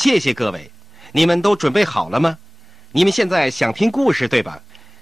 谢谢各位，你们都准备好了吗？你们现在想听故事对吧？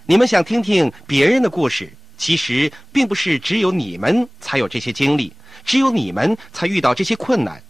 你们想听听别人的故事？其实并不是只有你们才有这些经历，只有你们才遇到这些困难。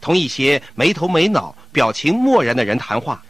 同一些没头没脑、表情漠然的人谈话，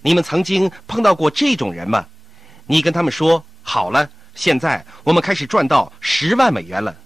你们曾经碰到过这种人吗？你跟他们说好了，现在我们开始赚到十万美元了，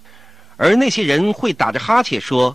而那些人会打着哈欠说：“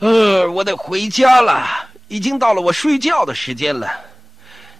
呃，我得回家了，已经到了我睡觉的时间了。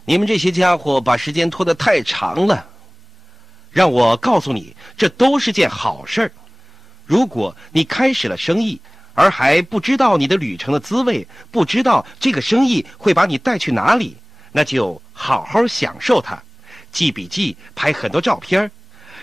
你们这些家伙把时间拖得太长了。”让我告诉你，这都是件好事儿。如果你开始了生意，而还不知道你的旅程的滋味，不知道这个生意会把你带去哪里，那就好好享受它，记笔记，拍很多照片。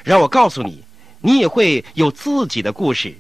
让我告诉你，你也会有自己的故事，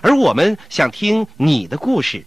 而我们想听你的故事。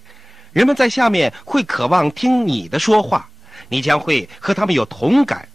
人们在下面会渴望听你的说话，你将会和他们有同感。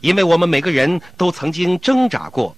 因为我们每个人都曾经挣扎过，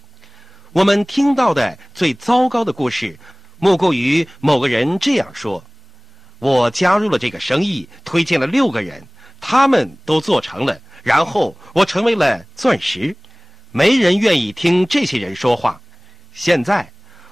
我们听到的最糟糕的故事，莫过于某个人这样说：“我加入了这个生意，推荐了六个人，他们都做成了，然后我成为了钻石。”没人愿意听这些人说话。现在，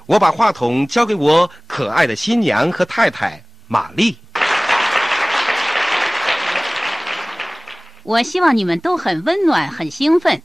我把话筒交给我可爱的新娘和太太玛丽。我希望你们都很温暖、很兴奋。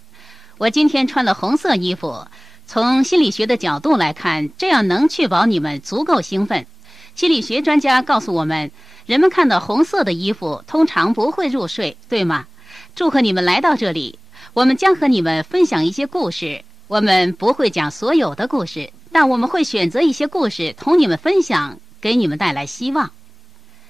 我今天穿了红色衣服，从心理学的角度来看，这样能确保你们足够兴奋。心理学专家告诉我们，人们看到红色的衣服通常不会入睡，对吗？祝贺你们来到这里，我们将和你们分享一些故事。我们不会讲所有的故事，但我们会选择一些故事同你们分享，给你们带来希望。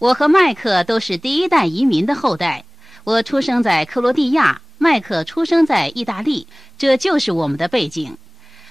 我和麦克都是第一代移民的后代。我出生在克罗地亚，麦克出生在意大利，这就是我们的背景。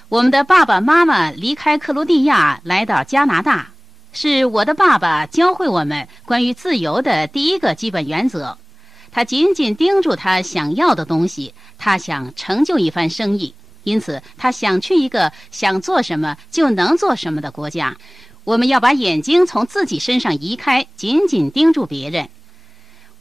我们的爸爸妈妈离开克罗地亚来到加拿大，是我的爸爸教会我们关于自由的第一个基本原则。他紧紧盯住他想要的东西，他想成就一番生意，因此他想去一个想做什么就能做什么的国家。我们要把眼睛从自己身上移开，紧紧盯住别人。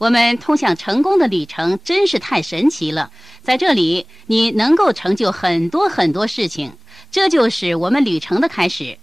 我们通向成功的旅程真是太神奇了，在这里你能够成就很多很多事情，这就是我们旅程的开始。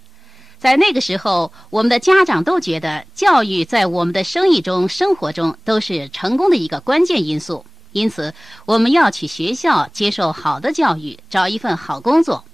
在那个时候，我们的家长都觉得教育在我们的生意中、生活中都是成功的一个关键因素，因此我们要去学校接受好的教育，找一份好工作。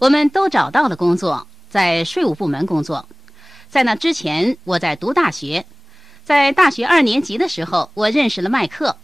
我们都找到了工作，在税务部门工作。在那之前，我在读大学。在大学二年级的时候，我认识了麦克。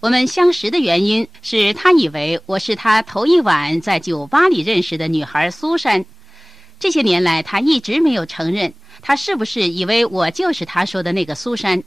我们相识的原因是他以为我是他头一晚在酒吧里认识的女孩苏珊。这些年来，他一直没有承认他是不是以为我就是他说的那个苏珊。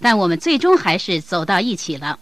但我们最终还是走到一起了。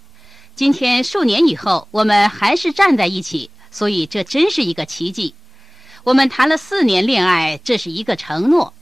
今天数年以后，我们还是站在一起，所以这真是一个奇迹。我们谈了四年恋爱，这是一个承诺。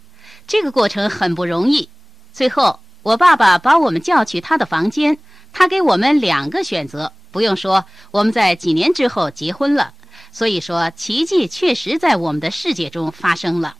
这个过程很不容易，最后。我爸爸把我们叫去他的房间，他给我们两个选择。不用说，我们在几年之后结婚了。所以说，奇迹确实在我们的世界中发生了。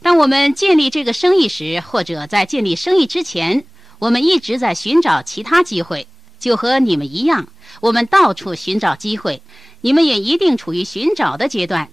当我们建立这个生意时，或者在建立生意之前，我们一直在寻找其他机会，就和你们一样，我们到处寻找机会。你们也一定处于寻找的阶段。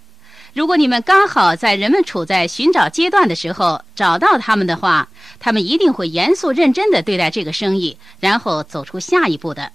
如果你们刚好在人们处在寻找阶段的时候找到他们的话，他们一定会严肃认真地对待这个生意，然后走出下一步的。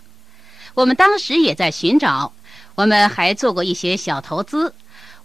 我们当时也在寻找，我们还做过一些小投资，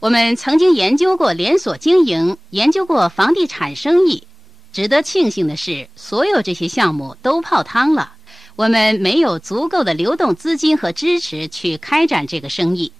我们曾经研究过连锁经营，研究过房地产生意。值得庆幸的是，所有这些项目都泡汤了，我们没有足够的流动资金和支持去开展这个生意。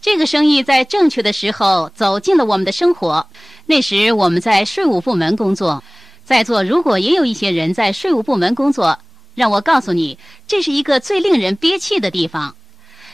这个生意在正确的时候走进了我们的生活。那时我们在税务部门工作，在座如果也有一些人在税务部门工作，让我告诉你，这是一个最令人憋气的地方。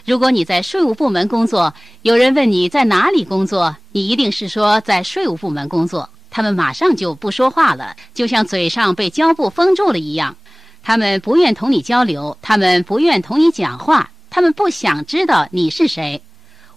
如果你在税务部门工作，有人问你在哪里工作，你一定是说在税务部门工作，他们马上就不说话了，就像嘴上被胶布封住了一样。他们不愿同你交流，他们不愿同你讲话，他们不想知道你是谁。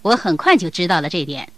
我很快就知道了这点。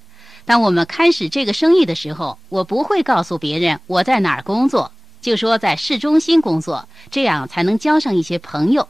当我们开始这个生意的时候，我不会告诉别人我在哪儿工作。就说在市中心工作，这样才能交上一些朋友。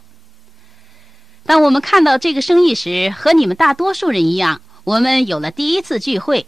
当我们看到这个生意时，和你们大多数人一样，我们有了第一次聚会。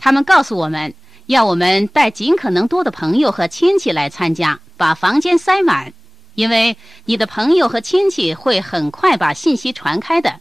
他们告诉我们要我们带尽可能多的朋友和亲戚来参加，把房间塞满，因为你的朋友和亲戚会很快把信息传开的。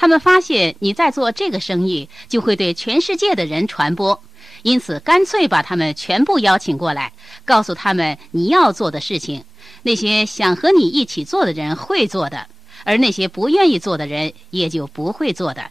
他们发现你在做这个生意，就会对全世界的人传播，因此干脆把他们全部邀请过来，告诉他们你要做的事情，那些想和你一起做的人会做的。而那些不愿意做的人，也就不会做的。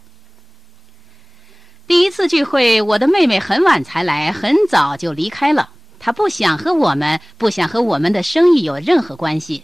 第一次聚会，我的妹妹很晚才来，很早就离开了。她不想和我们，不想和我们的生意有任何关系。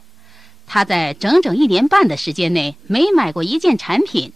她在整整一年半的时间内没买过一件产品。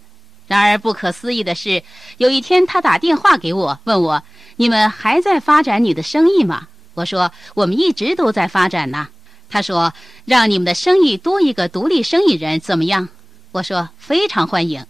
然而，不可思议的是，有一天他打电话给我，问我：“你们还在发展你的生意吗？”我说：“我们一直都在发展呢。”他说：“让你们的生意多一个独立生意人怎么样？”我说：“非常欢迎。”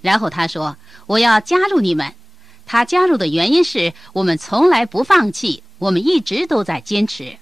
然后他说：“我要加入你们。”他加入的原因是我们从来不放弃，我们一直都在坚持。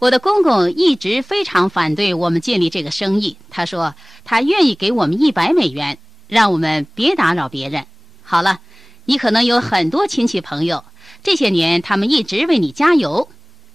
我的公公一直非常反对我们建立这个生意。他说：“他愿意给我们一百美元，让我们别打扰别人。”好了，你可能有很多亲戚朋友，这些年他们一直为你加油，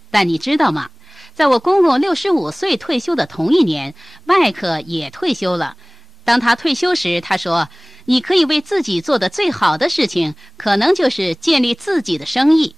但你知道吗？在我公公六十五岁退休的同一年，迈克也退休了。当他退休时，他说：“你可以为自己做的最好的事情，可能就是建立自己的生意。”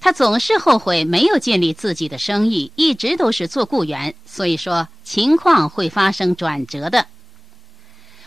他总是后悔没有建立自己的生意，一直都是做雇员。所以说，情况会发生转折的。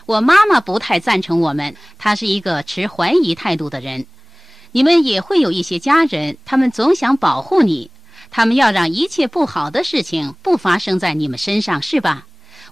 我妈妈不太赞成我们，她是一个持怀疑态度的人。你们也会有一些家人，他们总想保护你。他们要让一切不好的事情不发生在你们身上，是吧？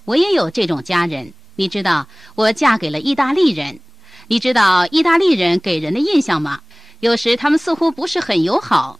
我也有这种家人。你知道，我嫁给了意大利人。你知道意大利人给人的印象吗？有时他们似乎不是很友好。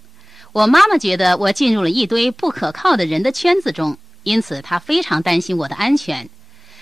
我妈妈觉得我进入了一堆不可靠的人的圈子中，因此她非常担心我的安全。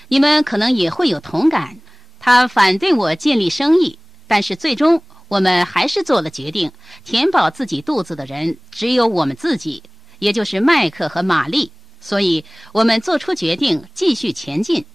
你们可能也会有同感。他反对我建立生意，但是最终。我们还是做了决定，填饱自己肚子的人只有我们自己，也就是麦克和玛丽。所以，我们做出决定继续前进。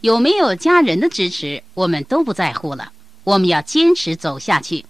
有没有家人的支持，我们都不在乎了。我们要坚持走下去。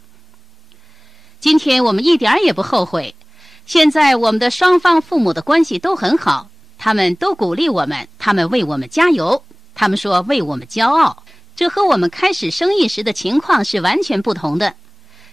今天我们一点也不后悔。现在我们的双方父母的关系都很好，他们都鼓励我们，他们为我们加油，他们说为我们骄傲。这和我们开始生意时的情况是完全不同的。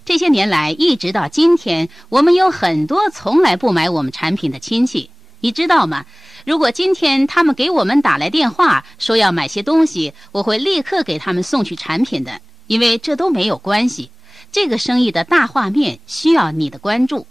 这些年来，一直到今天，我们有很多从来不买我们产品的亲戚，你知道吗？如果今天他们给我们打来电话说要买些东西，我会立刻给他们送去产品的，因为这都没有关系。这个生意的大画面需要你的关注。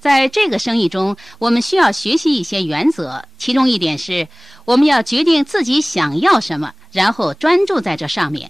在这个生意中，我们需要学习一些原则，其中一点是，我们要决定自己想要什么，然后专注在这上面。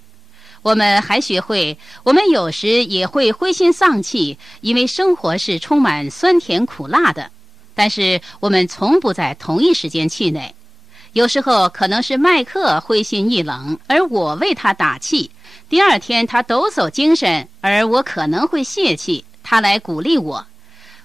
我们还学会，我们有时也会灰心丧气，因为生活是充满酸甜苦辣的。但是我们从不在同一时间气馁。有时候可能是麦克灰心意冷，而我为他打气；第二天他抖擞精神，而我可能会泄气，他来鼓励我。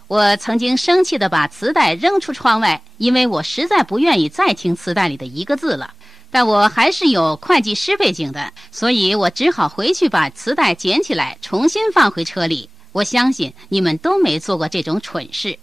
我曾经生气地把磁带扔出窗外，因为我实在不愿意再听磁带里的一个字了。但我还是有会计师背景的，所以我只好回去把磁带捡起来，重新放回车里。我相信你们都没做过这种蠢事。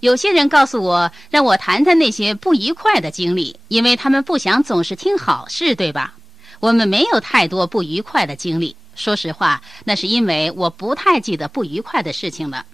有些人告诉我，让我谈谈那些不愉快的经历，因为他们不想总是听好事，对吧？我们没有太多不愉快的经历。说实话，那是因为我不太记得不愉快的事情了。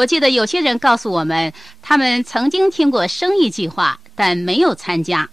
我记得有些人告诉我们，他们曾经听过生意计划，但没有参加。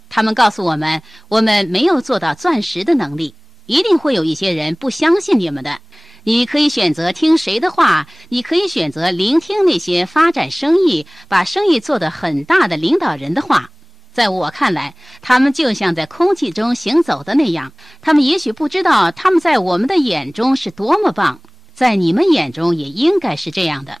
他们告诉我们，我们没有做到钻石的能力。一定会有一些人不相信你们的。你可以选择听谁的话，你可以选择聆听那些发展生意、把生意做得很大的领导人的话。在我看来，他们就像在空气中行走的那样。他们也许不知道，他们在我们的眼中是多么棒，在你们眼中也应该是这样的。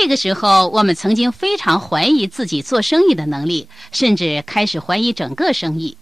那个时候，我们曾经非常怀疑自己做生意的能力，甚至开始怀疑整个生意。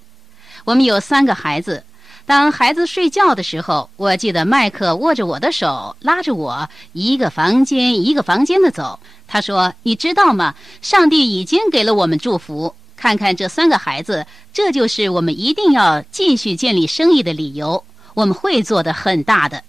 我们有三个孩子，当孩子睡觉的时候，我记得麦克握着我的手，拉着我一个房间一个房间的走。他说：“你知道吗？上帝已经给了我们祝福。看看这三个孩子，这就是我们一定要继续建立生意的理由。我们会做的很大的。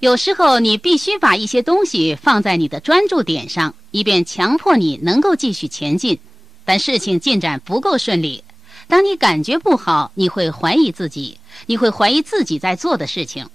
有时候你必须把一些东西放在你的专注点上，以便强迫你能够继续前进。但事情进展不够顺利。”当你感觉不好，你会怀疑自己，你会怀疑自己在做的事情。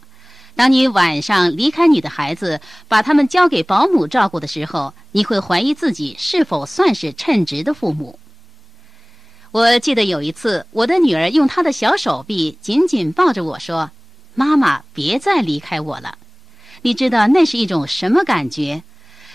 当你晚上离开你的孩子，把他们交给保姆照顾的时候，你会怀疑自己是否算是称职的父母。我记得有一次，我的女儿用她的小手臂紧紧抱着我说：“妈妈，别再离开我了。”你知道那是一种什么感觉？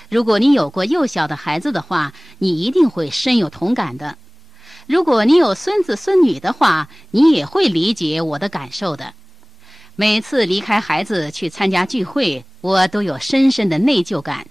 如果你有过幼小的孩子的话，你一定会深有同感的。如果你有孙子孙女的话，你也会理解我的感受的。每次离开孩子去参加聚会，我都有深深的内疚感。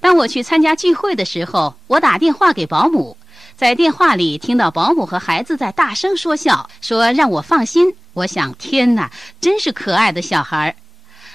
当我去参加聚会的时候，我打电话给保姆，在电话里听到保姆和孩子在大声说笑，说让我放心。我想，天哪，真是可爱的小孩儿。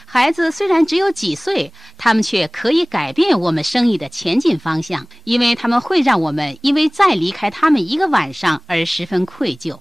孩子虽然只有几岁，他们却可以改变我们生意的前进方向，因为他们会让我们因为再离开他们一个晚上而十分愧疚。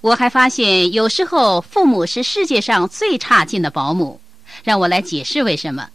我还发现，有时候父母是世界上最差劲的保姆。让我来解释为什么，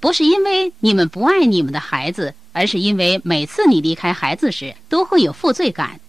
不是因为你们不爱你们的孩子，而是因为每次你离开孩子时都会有负罪感。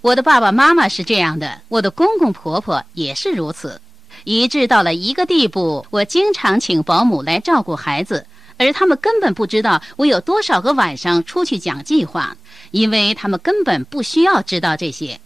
我的爸爸妈妈是这样的，我的公公婆婆也是如此。一致到了一个地步，我经常请保姆来照顾孩子，而他们根本不知道我有多少个晚上出去讲计划，因为他们根本不需要知道这些，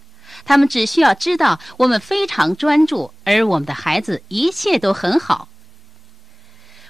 他们只需要知道我们非常专注，而我们的孩子一切都很好。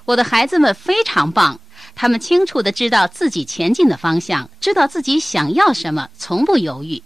我的孩子们非常棒，他们清楚地知道自己前进的方向，知道自己想要什么，从不犹豫。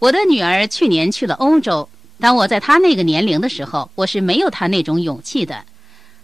我的女儿去年去了欧洲。当我在他那个年龄的时候，我是没有他那种勇气的。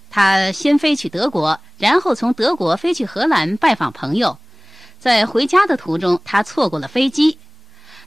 他先飞去德国，然后从德国飞去荷兰拜访朋友。在回家的途中，他错过了飞机。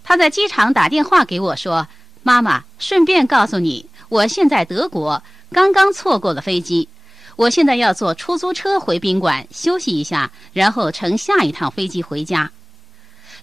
他在机场打电话给我说：“妈妈，顺便告诉你，我现在德国，刚刚错过了飞机。我现在要坐出租车回宾馆休息一下，然后乘下一趟飞机回家。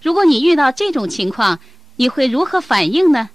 如果你遇到这种情况，你会如何反应呢？”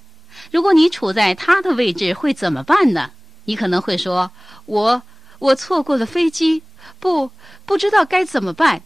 如果你处在他的位置，会怎么办呢？你可能会说：“我我错过了飞机，不不知道该怎么办。”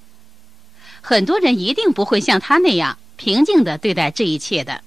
很多人一定不会像他那样平静的对待这一切的。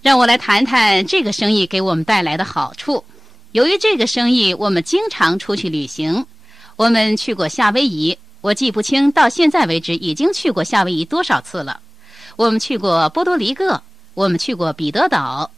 让我来谈谈这个生意给我们带来的好处。由于这个生意，我们经常出去旅行。我们去过夏威夷，我记不清到现在为止已经去过夏威夷多少次了。我们去过波多黎各。我们去过彼得岛，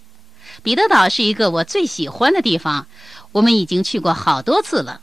彼得岛是一个我最喜欢的地方。我们已经去过好多次了。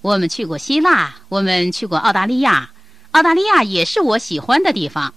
我们去过希腊，我们去过澳大利亚，澳大利亚也是我喜欢的地方。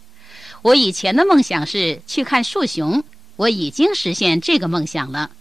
我以前的梦想是去看树熊，我已经实现这个梦想了。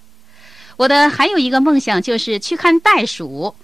我的还有一个梦想就是去看袋鼠。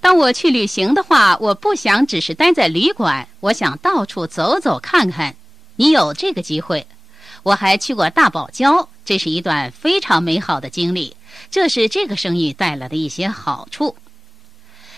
当我去旅行的话，我不想只是待在旅馆，我想到处走走看看。你有这个机会。我还去过大堡礁，这是一段非常美好的经历。这是这个生意带来的一些好处。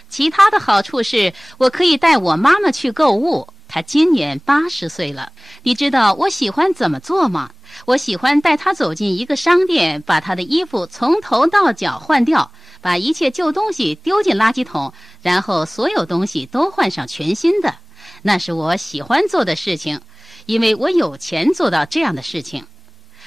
其他的好处是我可以带我妈妈去购物。她今年八十岁了。你知道我喜欢怎么做吗？我喜欢带她走进一个商店，把她的衣服从头到脚换掉，把一切旧东西丢进垃圾桶，然后所有东西都换上全新的。那是我喜欢做的事情。因为我有钱做到这样的事情，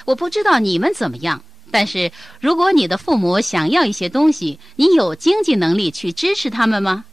我不知道你们怎么样。但是如果你的父母想要一些东西，你有经济能力去支持他们吗？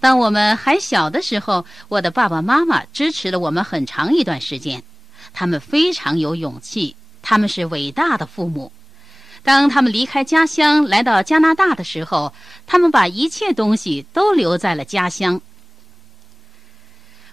当我们还小的时候，我的爸爸妈妈支持了我们很长一段时间，他们非常有勇气，他们是伟大的父母。当他们离开家乡来到加拿大的时候，他们把一切东西都留在了家乡。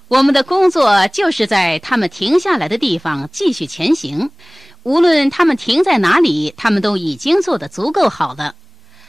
我们的工作就是在他们停下来的地方继续前行，无论他们停在哪里，他们都已经做得足够好了。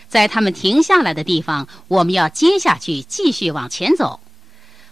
在他们停下来的地方，我们要接下去继续往前走。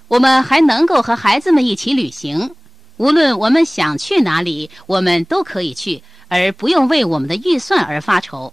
我们还能够和孩子们一起旅行，无论我们想去哪里，我们都可以去，而不用为我们的预算而发愁。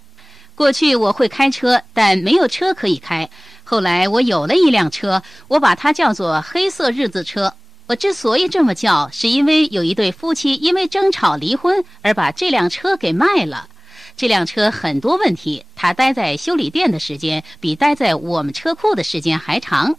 过去我会开车，但没有车可以开。后来我有了一辆车，我把它叫做“黑色日子车”。我之所以这么叫，是因为有一对夫妻因为争吵离婚而把这辆车给卖了。这辆车很多问题，它待在修理店的时间比待在我们车库的时间还长。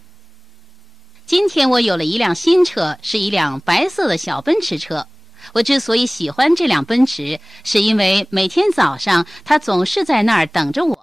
今天我有了一辆新车，是一辆白色的小奔驰车。我之所以喜欢这辆奔驰，是因为每天早上它总是在那儿等着我。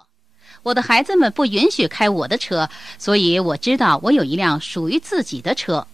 我的孩子们不允许开我的车，所以我知道我有一辆属于自己的车。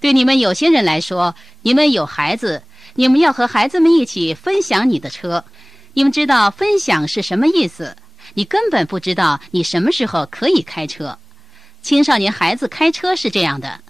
对你们有些人来说，你们有孩子，你们要和孩子们一起分享你的车。你们知道分享是什么意思？你根本不知道你什么时候可以开车。青少年孩子开车是这样的：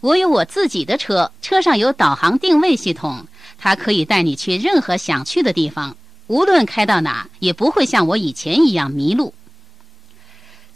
我有我自己的车，车上有导航定位系统，它可以带你去任何想去的地方，无论开到哪，也不会像我以前一样迷路。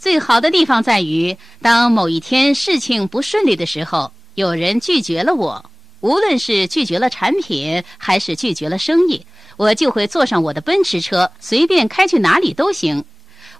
最好的地方在于，当某一天事情不顺利的时候，有人拒绝了我，无论是拒绝了产品，还是拒绝了生意。我就会坐上我的奔驰车，随便开去哪里都行。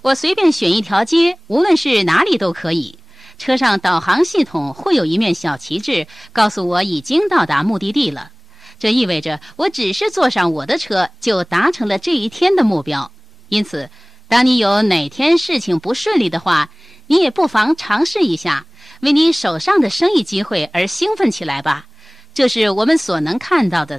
我随便选一条街，无论是哪里都可以。车上导航系统会有一面小旗帜，告诉我已经到达目的地了。这意味着我只是坐上我的车，就达成了这一天的目标。因此，当你有哪天事情不顺利的话，你也不妨尝试一下，为你手上的生意机会而兴奋起来吧。这是我们所能看到的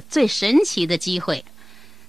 最神奇的机会。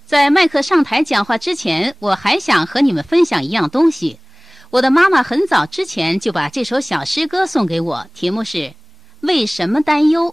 在麦克上台讲话之前，我还想和你们分享一样东西。我的妈妈很早之前就把这首小诗歌送给我，题目是《为什么担忧》。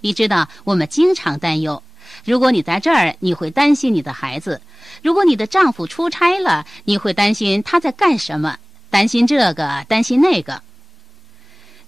你知道，我们经常担忧。如果你在这儿，你会担心你的孩子；如果你的丈夫出差了，你会担心他在干什么，担心这个，担心那个。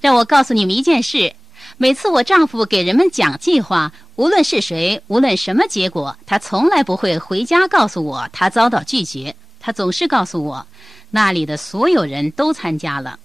让我告诉你们一件事。每次我丈夫给人们讲计划，无论是谁，无论什么结果，他从来不会回家告诉我他遭到拒绝。他总是告诉我，那里的所有人都参加了。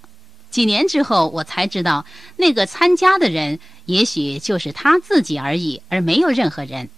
几年之后，我才知道，那个参加的人也许就是他自己而已，而没有任何人。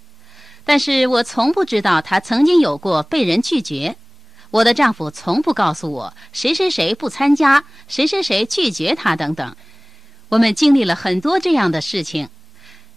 但是我从不知道他曾经有过被人拒绝。我的丈夫从不告诉我谁谁谁不参加，谁谁谁拒绝他等等。我们经历了很多这样的事情，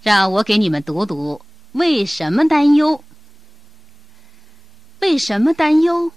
让我给你们读读为什么担忧。为什么担忧？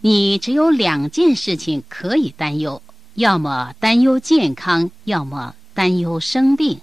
你只有两件事情可以担忧：要么担忧健康，要么担忧生病。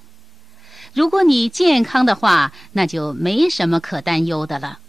如果你健康的话，那就没什么可担忧的了；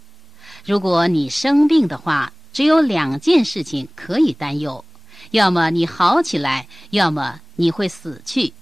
如果你生病的话，只有两件事情可以担忧：要么你好起来，要么你会死去。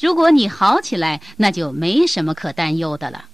如果你好起来，那就没什么可担忧的了；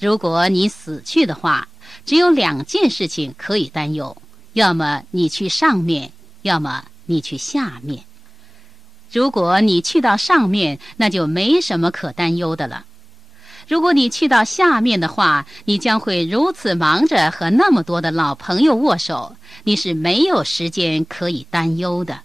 如果你死去的话，只有两件事情可以担忧：要么你去上面，要么你去下面。如果你去到上面，那就没什么可担忧的了；如果你去到下面的话，你将会如此忙着和那么多的老朋友握手，你是没有时间可以担忧的。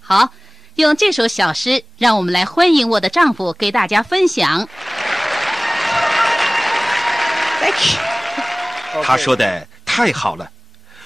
好。用这首小诗，让我们来欢迎我的丈夫给大家分享。他说的太好了，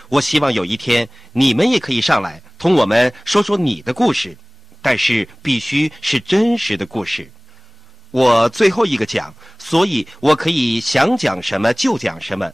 我希望有一天你们也可以上来同我们说说你的故事，但是必须是真实的故事。我最后一个讲，所以我可以想讲什么就讲什么。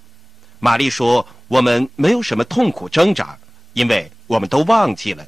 玛丽说我们没有什么痛苦挣扎，因为我们都忘记了。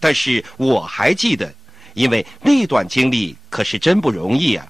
但是我还记得，因为那段经历可是真不容易啊。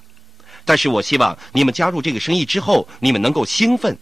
但是我希望你们加入这个生意之后，你们能够兴奋，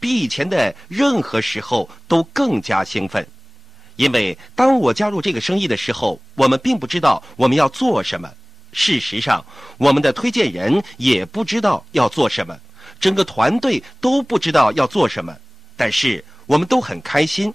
比以前的任何时候都更加兴奋。因为当我加入这个生意的时候，我们并不知道我们要做什么。事实上，我们的推荐人也不知道要做什么，整个团队都不知道要做什么。但是我们都很开心。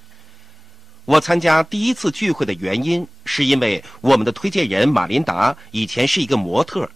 我参加第一次聚会的原因，是因为我们的推荐人马琳达以前是一个模特，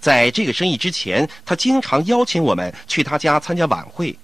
在这个生意之前，他经常邀请我们去他家参加晚会，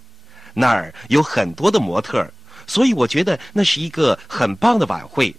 那儿有很多的模特，所以我觉得那是一个很棒的晚会。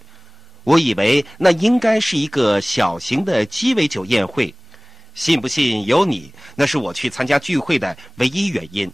我以为那应该是一个小型的鸡尾酒宴会，信不信由你，那是我去参加聚会的唯一原因。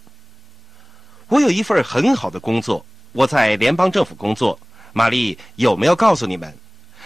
我有一份很好的工作，我在联邦政府工作。玛丽有没有告诉你们？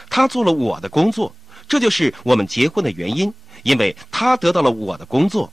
她做了我的工作，这就是我们结婚的原因，因为她得到了我的工作。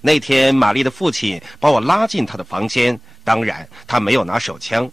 那天，玛丽的父亲把我拉进他的房间，当然他没有拿手枪。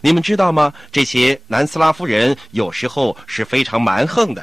你们知道吗？这些南斯拉夫人有时候是非常蛮横的。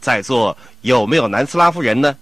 在座有没有南斯拉夫人呢？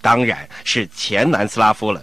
当然是前南斯拉夫了。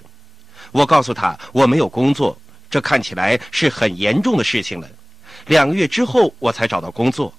我告诉他我没有工作，这看起来是很严重的事情了。两个月之后我才找到工作，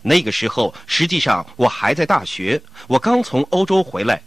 那个时候实际上我还在大学，我刚从欧洲回来。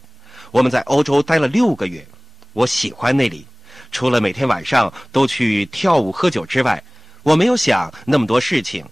我们在欧洲待了六个月，我喜欢那里，除了每天晚上都去跳舞喝酒之外，我没有想那么多事情。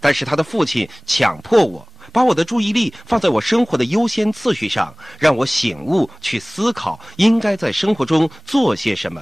但是他的父亲强迫我。把我的注意力放在我生活的优先次序上，让我醒悟去思考应该在生活中做些什么。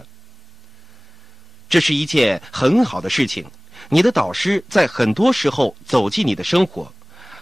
这是一件很好的事情。你的导师在很多时候走进你的生活，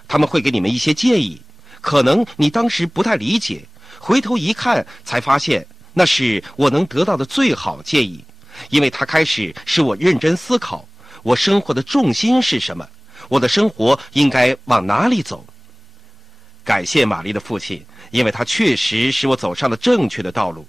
他们会给你们一些建议，可能你当时不太理解，回头一看才发现那是我能得到的最好建议，因为它开始使我认真思考我生活的重心是什么。我的生活应该往哪里走？感谢玛丽的父亲，因为他确实使我走上了正确的道路。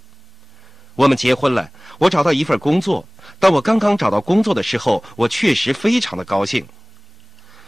我们结婚了，我找到一份工作。当我刚刚找到工作的时候，我确实非常的高兴。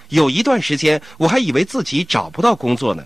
有一段时间，我还以为自己找不到工作呢。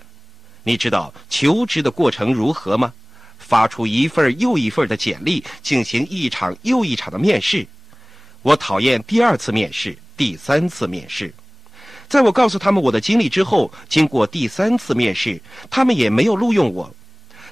你知道求职的过程如何吗？发出一份又一份的简历，进行一场又一场的面试。我讨厌第二次面试，第三次面试。在我告诉他们我的经历之后，经过第三次面试，他们也没有录用我。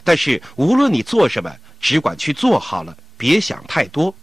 但是无论你做什么，只管去做好了，别想太多。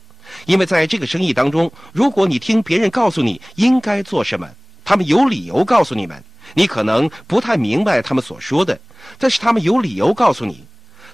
因为在这个生意当中，如果你听别人告诉你应该做什么，他们有理由告诉你们，你可能不太明白他们所说的，但是他们有理由告诉你。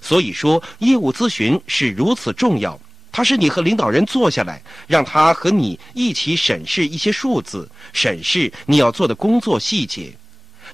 所以说，业务咨询是如此重要。它是你和领导人坐下来，让他和你一起审视一些数字，审视你要做的工作细节。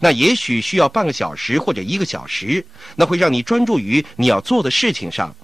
那也许需要半个小时或者一个小时，那会让你专注于你要做的事情上。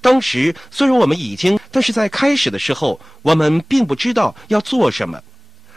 当时虽然我们已经，但是在开始的时候，我们并不知道要做什么。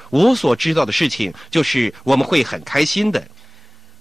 我所知道的事情就是我们会很开心的。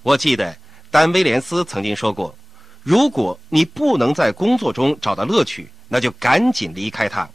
我记得丹·威廉斯曾经说过：“如果你不能在工作中找到乐趣。”那就赶紧离开他。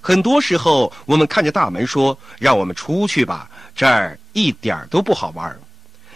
很多时候，我们看着大门说：“让我们出去吧，这儿一点都不好玩。”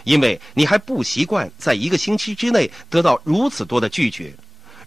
因为你还不习惯在一个星期之内得到如此多的拒绝。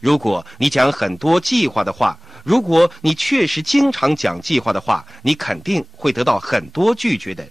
如果你讲很多计划的话，如果你确实经常讲计划的话，你肯定会得到很多拒绝的。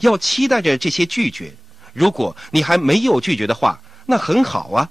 要期待着这些拒绝。如果你还没有拒绝的话，那很好啊。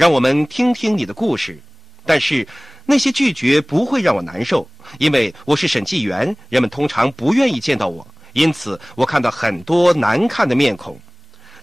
让我们听听你的故事。但是。那些拒绝不会让我难受，因为我是审计员，人们通常不愿意见到我，因此我看到很多难看的面孔。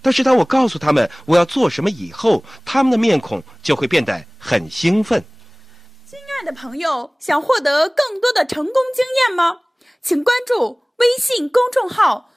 但是当我告诉他们我要做什么以后，他们的面孔就会变得很兴奋。亲爱的朋友，想获得更多的成功经验吗？请关注微信公众号“